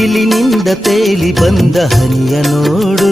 ಮುಗಿಲಿನಿಂದ ತೇಲಿ ಬಂದ ಹನಿಯ ನೋಡು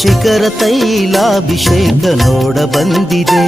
ಶಿಖರ ತೈಲಾಭಿಷೇಕ ನೋಡ ಬಂದಿದೆ.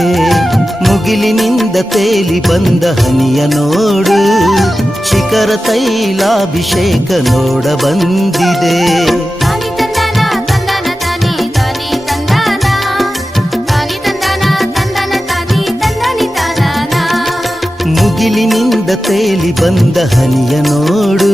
ಮುಗಿಲಿನಿಂದ ತೇಲಿ ಬಂದ ಹನಿಯ ನೋಡು ಶಿಖರ ತೈಲಾಭಿಷೇಕ ನೋಡ ಬಂದಿದೆ. ತಾನಿ ಮುಗಿಲಿನಿಂದ ತೇಲಿ ಬಂದ ಹನಿಯ ನೋಡು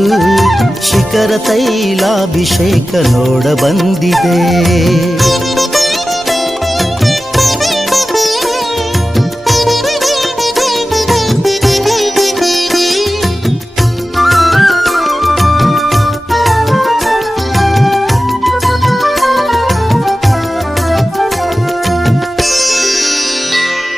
ಶಿಖರ ತೈಲಾಭಿಷೇಕ ನೋಡ ಬಂದಿದೆ.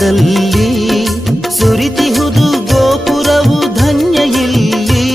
ಕಳಶದಲ್ಲಿ ಸುರಿತಿಹುದು ಗೋಪುರವು ಧನ್ಯ ಇಲ್ಲಿ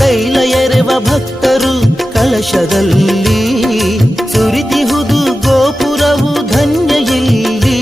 ಕೈಲಯರೆವ ಭಕ್ತರು ಕಳಶದಲ್ಲಿ ಸುರಿತಿಹುದು ಗೋಪುರವು ಧನ್ಯ ಇಲ್ಲಿ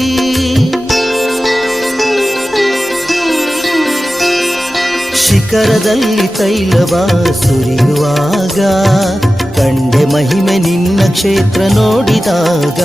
ಶಿಖರದಲ್ಲಿ ತೈಲವ ಸುರಿಯುವಾಗ ಕಂಡೆ ಮಹಿಮೆ ನಿನ್ನ ಕ್ಷೇತ್ರ ನೋಡಿದಾಗ,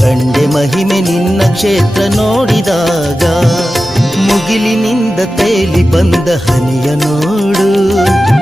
ಕಂಡೆ ಮಹಿಮೆ ನಿನ್ನ ಕ್ಷೇತ್ರ ನೋಡಿದಾಗ, ಮುಗಿಲಿನಿಂದ ತೇಲಿ ಬಂದ ಹನಿಯ ನೋಡು,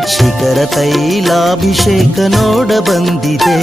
ಶಿಖರ ತೈಲಾಭಿಷೇಕ ನೋಡ ಬಂದಿದೆ.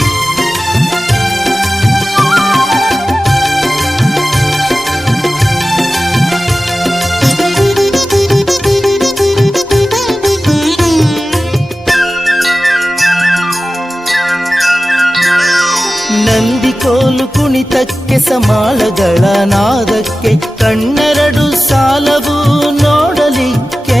ಸಮಾಳಗಳ ನಾದಕ್ಕೆ ಕಣ್ಣೆರಡು ಸಾಲವು ನೋಡಲಿಕ್ಕೆ.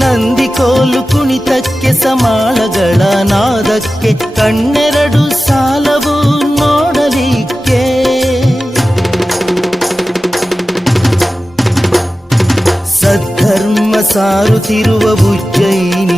ನಂದಿ ಕೋಲು ಕುಣಿತಕ್ಕೆ ಸಮಾಳಗಳ ನಾದಕ್ಕೆ ಕಣ್ಣೆರಡು ಸಾಲವು ನೋಡಲಿಕ್ಕೆ. ಸದ್ಧರ್ಮ ಸಾರುತ್ತಿರುವ ಉಜ್ಜಯಿನಿಗೆ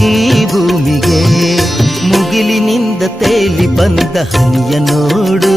ಈ ಭೂಮಿಗೆ ಮುಗಿಲಿನಿಂದ ತೇಲಿ ಬಂದ ಹನಿಯ ನೋಡು.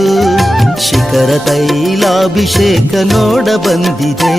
ಶಿಖರ ತೈಲಾಭಿಷೇಕ ನೋಡ ಬಂದಿದೆ.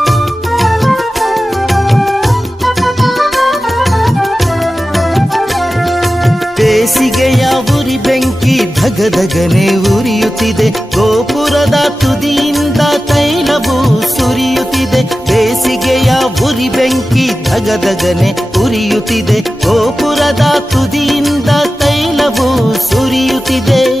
ಬೇಸಿಗೆಯ ಉರಿ ಬೆಂಕಿ ಧಗಧಗನೆ ಉರಿಯುತ್ತಿದೆ. ಗೋಪುರದ ತುದಿಯಿಂದ ತೈಲವು ಸುರಿಯುತ್ತಿದೆ. ಬೇಸಿಗೆಯ ಉರಿ ಬೆಂಕಿ ಧಗಧಗನೆ ಉರಿಯುತ್ತಿದೆ. ಗೋಪುರದ ತುದಿಯಿಂದ ತೈಲವು ಸುರಿಯುತ್ತಿದೆ.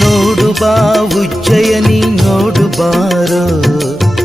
ನೋಡು ಬಾ ಉಜ್ಜಯನಿ, ನೋಡು ಬಾರೋ.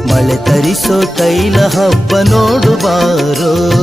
ಮಳೆ ತರಿಸೋ ತೈಲ ಹಬ್ಬ ನೋಡು ಬಾರೋ.